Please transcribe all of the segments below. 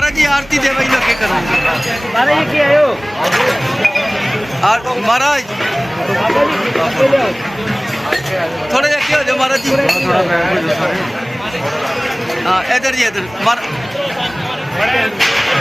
ਮਹਾਰਾਜ ਜੀ ਆਰਤੀ ਦੇ ਵਈ ਲੱਗੇ ਕਰੋ ਮਾਰੇ ਜੀ ਕੀ ਆਇਓ ਆ ਮਹਾਰਾਜ ਥੋੜਾ ਜਿਹਾ ਕੀ ਹੋ ਜਾ ਮਹਾਰਾਜ ਜੀ ਹਾਂ ਇਧਰ ਜੀ ਇਧਰ ਮਹਾਰ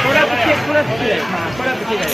ਥੋੜਾ ਪਿੱਛੇ ਥੋੜਾ ਪਿੱਛੇ ਹਾਂ ਥੋੜਾ ਪਿੱਛੇ ਜਾਓ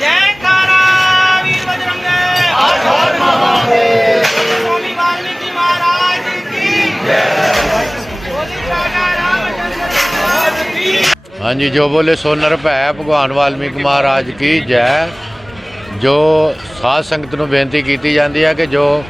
ਜੈਕਾਰਾ ਵੀਰ ਬਜਰੰਗੇ ਆਜ਼ਾਦ ਮਹਾਦੇਵ ਸਵਾਮੀ ਵਾਲਮੀਕੀ ਮਹਾਰਾਜ ਕੀ ਜੈ ਬੋਲੀ ਰਾਜਾ ਰਾਮਚੰਦਰ ਮਹਾਰਾਜ ਕੀ ਹਾਂਜੀ, ਜੋ ਬੋਲੇ ਸੋ ਨਰ ਭੈ, ਭਗਵਾਨ ਵਾਲਮੀਕ ਮਹਾਰਾਜ ਕੀ ਜੈ। ਜੋ ਸਾਧ ਸੰਗਤ ਨੂੰ ਬੇਨਤੀ ਕੀਤੀ ਜਾਂਦੀ ਹੈ ਕਿ ਜੋ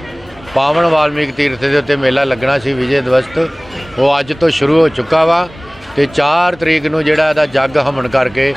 ਪਾਵਨ ਵਾਲਮੀਕ ਤੀਰਥ ਦੇ ਉੱਤੇ ਮੇਲਾ ਲੱਗਣਾ ਸੀ ਵਿਜੇ ਦਿਵਸ ਉਹ ਅੱਜ ਤੋਂ ਸ਼ੁਰੂ ਹੋ ਚੁੱਕਾ ਵਾ ਤੇ 4 ਤਰੀਕ ਨੂੰ ਜਿਹੜਾ ਇਹਦਾ ਜੱਗ ਹਮਨ ਕਰਕੇ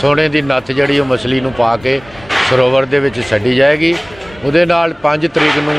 ਸੋਨੇ ਦੀ ਨੱਥ ਜਿਹੜੀ ਉਹ ਮਛਲੀ ਨੂੰ ਪਾ ਕੇ ਸਰੋਵਰ ਦੇ ਵਿੱਚ ਛੱਡੀ ਜਾਏਗੀ। ਉਹਦੇ ਨਾਲ 5 ਤਰੀਕ ਨੂੰ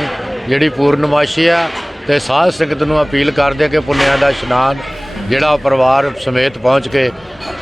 ਜਿਹੜੀ ਪੂਰਨਮਾਸ਼ੀ ਆ ਤੇ ਸਾਧ ਸੰਗਤ ਨੂੰ ਅਪੀਲ ਕਰਦੇ ਕਿ ਪੁੰਨਿਆਂ ਦਾ ਇਸ਼ਨਾਨ ਜਿਹੜਾ ਪਰਿਵਾਰ ਸਮੇਤ ਪਹੁੰਚ ਕੇ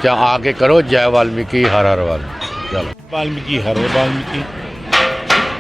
ਜਾਂ ਆ ਕੇ ਕਰੋ, ਜੈ ਵਾਲਮੀਕੀ, ਹਰ ਹਰ ਵਾਲਮੀਕੀ ਚਲੋ। ਵਾਲਮੀਕੀ, ਹਰੇ ਵਾਲਮੀਕੀ।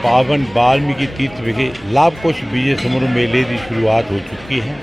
ਪਾਵਨ ਵਾਲਮੀਕੀ ਤੀਰਥ ਵਿਖੇ ਲਾਭ ਕੁਸ਼ ਵਿਜੇ ਸਮੂਹ ਮੇਲੇ ਦੀ ਸ਼ੁਰੂਆਤ ਹੋ ਚੁੱਕੀ ਹੈ,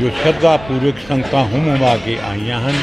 ਜੋ ਸ਼ਰਧਾ ਪੂਰਵਕ ਸੰਗਤਾਂ ਹੁਮ ਹੁਮਾ ਕੇ ਆਈਆਂ ਹਨ।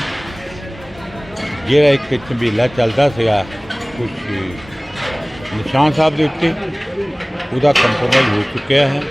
ਜਿਹੜਾ ਇੱਕ ਝੰਬੇਲਾ ਚੱਲਦਾ ਸੀਗਾ ਕੁਝ ਨਿਸ਼ਾਨ ਸਾਹਿਬ ਦੇ ਉੱਤੇ, ਉਹਦਾ ਕੰਪਰੋਮਾਈਜ਼ ਹੋ ਚੁੱਕਿਆ ਹੈ,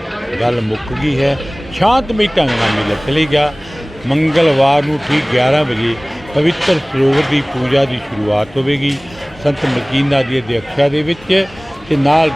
ਗੱਲ ਮੁੱਕ ਗਈ ਹੈ। ਸ਼ਾਂਤਮਈ ਢੰਗ ਨਾਲ ਮੇਲਾ ਚੱਲੇਗਾ ਮੰਗਲਵਾਰ ਨੂੰ ਠੀਕ 11 ਵਜੇ ਪਵਿੱਤਰ ਸਰੋਵਰ ਦੀ ਪੂਜਾ ਦੀ ਸ਼ੁਰੂਆਤ ਹੋਵੇਗੀ। ਸੰਤ ਮਕੀਨਾ ਦੀ ਅਧਿਕਸ਼ਤਾ ਦੇ ਵਿੱਚ ਤੇ ਨਾਲ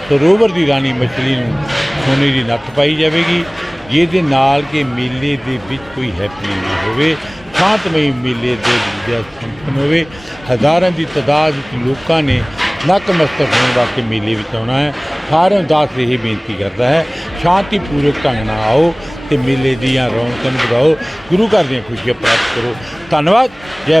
ਸਰੋਵਰ ਦੀ ਰਾਣੀ ਮਛਲੀ ਨੂੰ ਸੋਨੇ ਦੀ ਨੱਥ ਪਾਈ ਜਾਵੇਗੀ। ਜਿਹਦੇ ਨਾਲ ਕਿ ਮੇਲੇ ਦੇ ਵਿੱਚ ਕੋਈ ਹੈਪਨਿੰਗ ਨਾ ਹੋਵੇ। ਸ਼ਾਂਤਮਈ ਮੇਲੇ ਦੇ ਵਿੱਚ ਹੋਵੇ। ਹਜ਼ਾਰਾਂ ਦੀ ਤਾਦਾਦ ਵਿੱਚ ਲੋਕਾਂ ਨੇ ਨਤਮਸਤਕ ਹੋਣ ਵਾਸਤੇ ਮੇਲੇ ਵਿੱਚ ਆਉਣਾ ਹੈ। ਸਾਰਿਆਂ ਨੂੰ ਦਾਸ ਇਹ ਬੇਨਤੀ ਕਰਦਾ ਹੈ ਸ਼ਾਂਤੀਪੂਰਵਕ ਢੰਗ ਨਾਲ ਆਓ ਤੇ ਮੇਲੇ ਦੀਆਂ ਰੌਣਕਾਂ ਨੂੰ ਵਧਾਓ। ਗੁਰੂ ਘਰ ਦੀਆਂ ਖੁਸ਼ੀਆਂ ਪ੍ਰਾਪਤ ਕਰੋ। ਧੰਨਵਾਦ। ਜੈ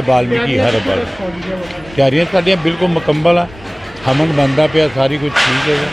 ਬਾਲਮੀਕੀ ਹਰ ਬਲ। ਤਿਆਰੀਆਂ ਸਾਡੀਆਂ ਬਿਲਕੁਲ ਮੁਕੰਮਲ ਆ। ਹਮਨ ਬੰਦਾ ਪਿਆ, ਸਾਰੀ ਕੁਝ ਠੀਕ ਹੈਗਾ।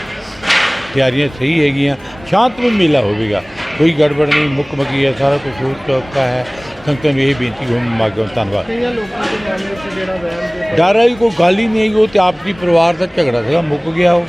ਤਿਆਰੀਆਂ ਸਹੀ ਹੈਗੀਆਂ। ਸ਼ਾਂਤਮਈ ਮੇਲਾ ਹੋਵੇਗਾ। ਕੋਈ ਗੜਬੜ ਨਹੀਂ ਮੁੱਕ ਮਕੀ ਹੈ, ਸਾਰਾ ਕੁਝ ਹੋ ਚੁੱਕਾ ਹੈ। ਸੰਗਤਾਂ ਨੂੰ ਇਹ ਬੇਨਤੀ ਹੋਣ ਮਾਗਮ ਧੰਨਵਾਦ। ਕਈਆਂ ਲੋਕਾਂ ਦੇ ਮਨ ਵਿੱਚ ਜਿਹੜਾ ਵਹਿਮ ਡਰ ਵਾਲੀ ਕੋਈ ਗੱਲ ਹੀ ਨਹੀਂ ਉਹ ਤੇ ਆਪਸੀ ਪਰਿਵਾਰ ਦਾ ਝਗੜਾ ਸੀਗਾ ਮੁੱਕ ਗਿਆ ਉਹ।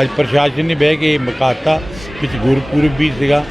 ਅੱਜ ਪ੍ਰਸ਼ਾਸਨ ਨੇ ਬਹਿ ਕੇ ਮੁਕਾਤਾ ਵਿੱਚ ਗੁਰਪੁਰਬ ਵੀ ਸੀਗਾ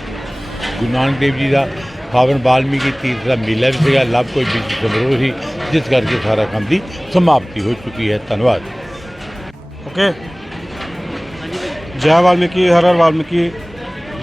ਗੁਰੂ ਨਾਨਕ ਦੇਵ ਜੀ ਦਾ ਪਾਵਨ ਬਾਲਮੀਕੀ ਤੀਰਥ ਦਾ ਮੇਲਾ ਵੀ ਸੀਗਾ ਲੱਭ ਕੋਈ ਵਿੱਚ ਸਮਾਰੋਹ ਸੀ ਜਿਸ ਕਰਕੇ ਸਾਰਾ ਕੰਮ ਦੀ ਸਮਾਪਤੀ ਹੋ ਚੁੱਕੀ ਹੈ। ਧੰਨਵਾਦ। ਓਕੇ। ਜੈ ਵਾਲਮੀਕੀ ਹਰ ਹਰ ਵਾਲਮੀਕੀ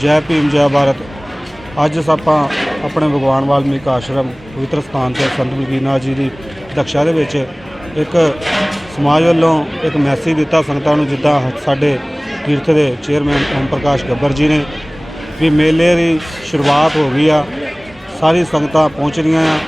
ਜੈ ਭੀਮ ਜੈ ਭਾਰਤ। ਅੱਜ ਆਪਾਂ ਆਪਣੇ ਭਗਵਾਨ ਵਾਲਮੀਕ ਆਸ਼ਰਮ ਪਵਿੱਤਰ ਸਥਾਨ ਤੇ ਸੰਤ ਮਕੀਨਾ ਜੀ ਦੀ ਦਕਸ਼ਾ ਦੇ ਵਿੱਚ ਇੱਕ ਸਮਾਜ ਵੱਲੋਂ ਇੱਕ ਮੈਸੇਜ ਦਿੱਤਾ ਸੰਗਤਾਂ ਨੂੰ, ਜਿੱਦਾਂ ਸਾਡੇ ਤੀਰਥ ਦੇ ਚੇਅਰਮੈਨ ਓਮ ਪ੍ਰਕਾਸ਼ ਗੱਬਰ ਜੀ ਨੇ ਵੀ ਮੇਲੇ ਦੀ ਸ਼ੁਰੂਆਤ ਹੋ ਗਈ ਆ, ਸਾਰੀ ਸੰਗਤਾਂ ਪਹੁੰਚ ਰਹੀਆਂ ਆ।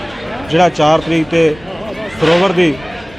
ਜਿਹੜਾ 4 ਤਰੀਕ ਤੇ ਸਰੋਵਰ ਦੀ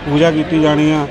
ਪੂਜਾ ਕੀਤੀ ਜਾਣੀ ਆ,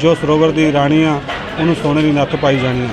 ਜੋ ਸਰੋਵਰ ਦੀ ਰਾਣੀ ਆ, ਉਹਨੂੰ ਸੋਨੇ ਦੀ ਨੱਥ ਪਾਈ ਜਾਣੀ ਆ।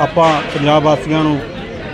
ਆਪਾਂ ਪੰਜਾਬ ਵਾਸੀਆਂ ਨੂੰ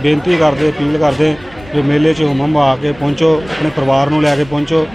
ਬੇਨਤੀ ਕਰਦੇ, ਅਪੀਲ ਕਰਦੇ ਵੀ ਮੇਲੇ 'ਚ ਹੁਮਮ ਆ ਕੇ ਪਹੁੰਚੋ, ਆਪਣੇ ਪਰਿਵਾਰ ਨੂੰ ਲੈ ਕੇ ਪਹੁੰਚੋ,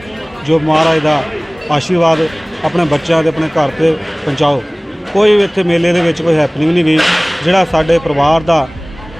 ਜੋ ਮਹਾਰਾਜ ਦਾ ਆਸ਼ੀਰਵਾਦ ਆਪਣੇ ਬੱਚਿਆਂ ਦੇ ਆਪਣੇ ਘਰ ਤੇ ਪਹੁੰਚਾਓ। ਕੋਈ ਵੀ ਇੱਥੇ ਮੇਲੇ ਦੇ ਵਿੱਚ ਕੋਈ ਹੈਪਨਿੰਗ ਨਹੀਂ ਗਈ ਜਿਹੜਾ ਸਾਡੇ ਪਰਿਵਾਰ ਦਾ,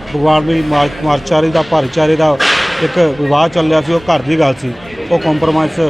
ਭਗਵਾਨ ਦੀ ਮਾਰਚਾਰੇ ਦਾ ਭਾਈਚਾਰੇ ਦਾ ਇੱਕ ਵਿਵਾਦ ਚੱਲ ਰਿਹਾ ਸੀ, ਉਹ ਘਰ ਦੀ ਗੱਲ ਸੀ। ਉਹ ਕੰਪਰੋਮਾਈਜ਼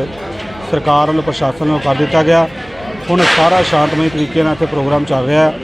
ਸਰਕਾਰ ਵੱਲੋਂ, ਪ੍ਰਸ਼ਾਸਨ ਵੱਲੋਂ ਕਰ ਦਿੱਤਾ ਗਿਆ। ਹੁਣ ਸਾਰਾ ਸ਼ਾਂਤਮਈ ਤਰੀਕੇ ਨਾਲ ਇੱਥੇ ਪ੍ਰੋਗਰਾਮ ਚੱਲ ਰਿਹਾ ਹੈ।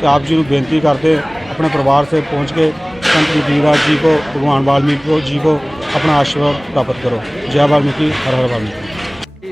ਤੇ ਆਪ ਜੀ ਨੂੰ ਬੇਨਤੀ ਕਰਦੇ, ਆਪਣੇ ਪਰਿਵਾਰ ਸੇ ਪਹੁੰਚ ਕੇ ਸੰਤ ਜੀਰਾਜ ਜੀ को भगवान वाल्मीकि को जी को अपना आशीर्वाद प्राप्त करो जय वाल्मीकि हर हर वाल्मीकि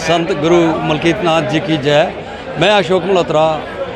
संत गुरु मलकीत नाथ जी की जय मैं Ashok Malhotra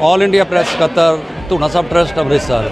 all India press ਸਕੱਤਰ ਧੂਣਾ ਸਾਹਿਬ ਟਰਸਟ ਅੰਮ੍ਰਿਤਸਰ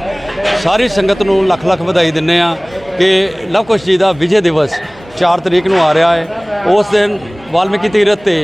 ਸਾਰੀ ਸੰਗਤ ਨੂੰ ਲੱਖ ਲੱਖ ਵਧਾਈ ਦਿੰਨੇ ਆ ਕਿ ਲਵਕੁਸ਼ ਜੀ ਦਾ ਵਿਜੇ ਦਿਵਸ 4 ਤਰੀਕ ਨੂੰ ਆ ਰਿਹਾ ਹੈ ਉਸ ਦਿਨ ਵਾਲਮੀਕੀ ਤੀਰਥ ਤੇ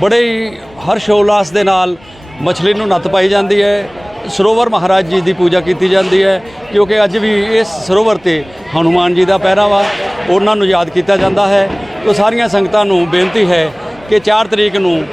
ਬੜੇ ਹੀ ਹਰਸ਼ ਉਲਾਸ ਦੇ ਨਾਲ ਮਛਲੀ ਨੂੰ ਨੱਤ ਪਾਈ ਜਾਂਦੀ ਹੈ ਸਰੋਵਰ ਮਹਾਰਾਜ ਜੀ ਦੀ ਪੂਜਾ ਕੀਤੀ ਜਾਂਦੀ ਹੈ, ਕਿਉਂਕਿ ਅੱਜ ਵੀ ਇਸ ਸਰੋਵਰ ਤੇ ਹਨੂਮਾਨ ਜੀ ਦਾ ਪਹਿਰਾਵਾ ਉਹਨਾਂ ਨੂੰ ਯਾਦ ਕੀਤਾ ਜਾਂਦਾ ਹੈ। ਤੋ ਸਾਰੀਆਂ ਸੰਗਤਾਂ ਨੂੰ ਬੇਨਤੀ ਹੈ ਕਿ 4 ਤਰੀਕ ਨੂੰ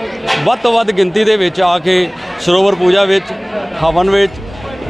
ਵੱਧ ਤੋਂ ਵੱਧ ਗਿਣਤੀ ਦੇ ਵਿੱਚ ਆ ਕੇ ਸਰੋਵਰ ਪੂਜਾ ਵਿੱਚ, ਹਵਨ ਵਿੱਚ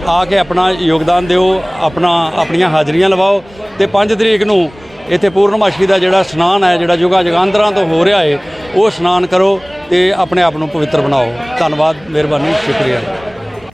ਆ ਕੇ ਆਪਣਾ ਯੋਗਦਾਨ ਦਿਓ, ਆਪਣਾ, ਆਪਣੀਆਂ ਹਾਜ਼ਰੀਆਂ ਲਵਾਓ ਤੇ 5 ਤਰੀਕ ਨੂੰ ਇੱਥੇ ਪੂਰਨਮਾਸ਼ੀ ਦਾ ਜਿਹੜਾ ਇਸ਼ਨਾਨ ਹੈ, ਜਿਹੜਾ ਜੁਗਾ ਜਗਾਂਦਰਾਂ ਤੋਂ ਹੋ ਰਿਹਾ ਹੈ, ਉਹ ਇਸ਼ਨਾਨ ਕਰੋ ਤੇ ਆਪਣੇ ਆਪ ਨੂੰ ਪਵਿੱਤਰ ਬਣਾਓ। ਧੰਨਵਾਦ, ਮਿਹਰਬਾਨੀ, ਸ਼ੁਕਰੀਆ।